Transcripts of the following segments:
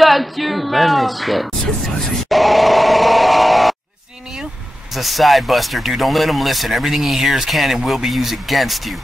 Shut your Run mouth. this shit. Listening to you? He's a side buster, dude. Don't let him listen. Everything he hears can and will be used against you.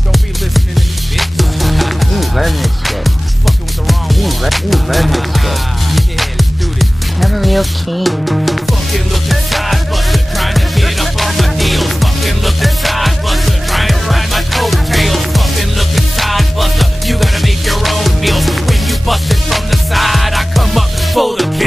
Don't be listening to me, bitch. Ooh, run this shit. Fucking with the wrong Ooh, run, ooh, run this shit. Ah, yeah, let's do this. I'm a real king. Fucking looking side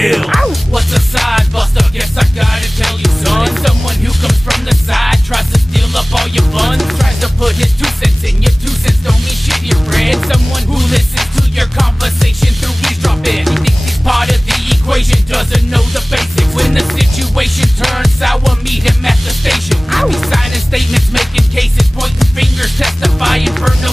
kill. What's a side buster? Guess I gotta tell you, son. Someone who comes from the side, tries to steal up all your funds, tries to put his two cents in. Your two cents don't mean shit, your friend. Someone who listens to your conversation through eavesdropping. He thinks he's part of the equation, doesn't know the basics. When the situation turns sour, meet him at the station. He's signing statements, making cases, pointing fingers, testifying for no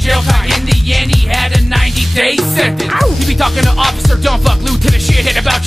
jail time. In the end, he had a 90 day sentence. He be talking to Officer don't Fuck Lieutenant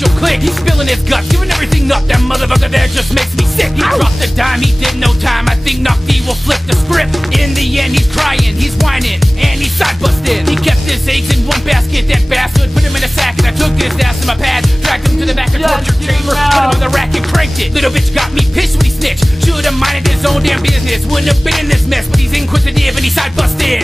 Shithead about your clique. He's spilling his guts, giving everything up. That motherfucker there just makes me sick. He dropped the dime, he did no time. I think Nocti will flip the script. In the end, he's crying, he's whining, and he's side busting. He kept his eggs in one basket, that bastard put him in a sack, and I took his ass in my pad, dragged him to the back of torture chamber, put him on the rack and cranked it. Little bitch got me pissed when he snitched. Should've minded his own damn business. Wouldn't have been in this mess, but he's inquisitive and he side busted.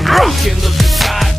Fucking looking side buster,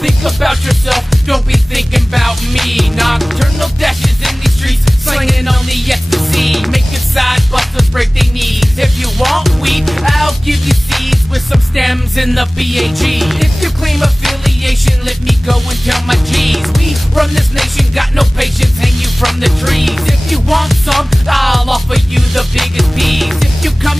Think about yourself, don't be thinking about me. Nocturnal dashes in these streets, slinging on the ecstasy, making side busters break their knees. If you want weed, I'll give you seeds with some stems in the BAG. If you claim affiliation, let me go and tell my G's. We run this nation, got no patience, hang you from the trees. If you want some, I'll offer you the biggest piece If you come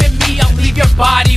at me, I'll leave your body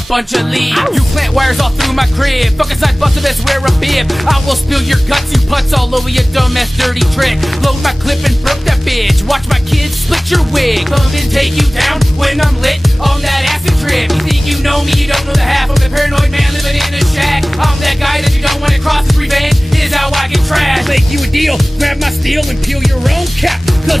bunch of leaves. You plant wires all through my crib. Fucking side buster, best wear a bib. I will spill your guts, you putts all over your dumbass dirty trick. Load my clip and broke that bitch. Watch my kids split your wig. Come and take you down when I'm lit on that acid trip. You think you know me, you don't know the half. I'm the paranoid man living in a shack. I'm that guy that you don't want to cross. His revenge is how I get trashed. Make you a deal, grab my steel and peel your own cap. Cause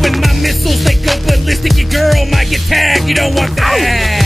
when my missiles they go ballistic, your girl might get tagged. You don't want that.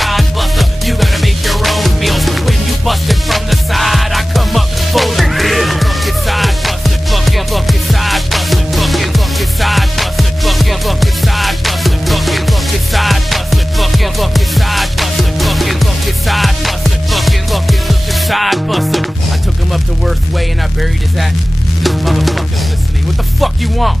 You want?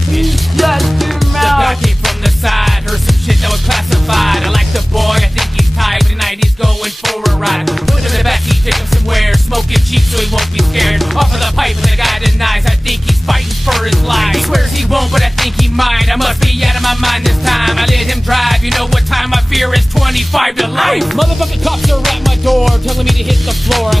Bitch. Shut your The guy came from the side, heard some shit that was classified. I like the boy, I think he's tired. Tonight he's going for a ride. Put him in the backseat, take him somewhere. Smoking cheap so he won't be scared. Off of the pipe, and the guy denies. I think he's fighting for his life. He swears he won't, but I think he might. I must be out of my mind this time. I let him drive. You know what time I fear is 25 to life. Motherfucking cops are at my door, telling me to hit the floor. I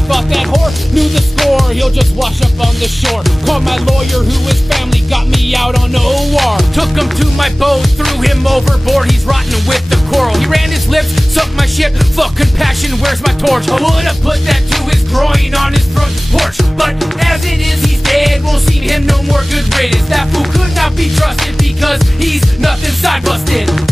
thought that whore knew the score. He'll just wash up on the shore. Called my lawyer, who his family got me out on OR. Took him to my boat, threw him overboard. He's rotten with the coral. He ran his lips, sucked my shit. Fuck compassion, where's my torch? I would've put that to his groin on his front porch. But as it is, he's dead. Won't see him no more good riddance. That fool could not be trusted because he's nothing side busted.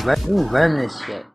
Ooh, run, ooh, run this shit.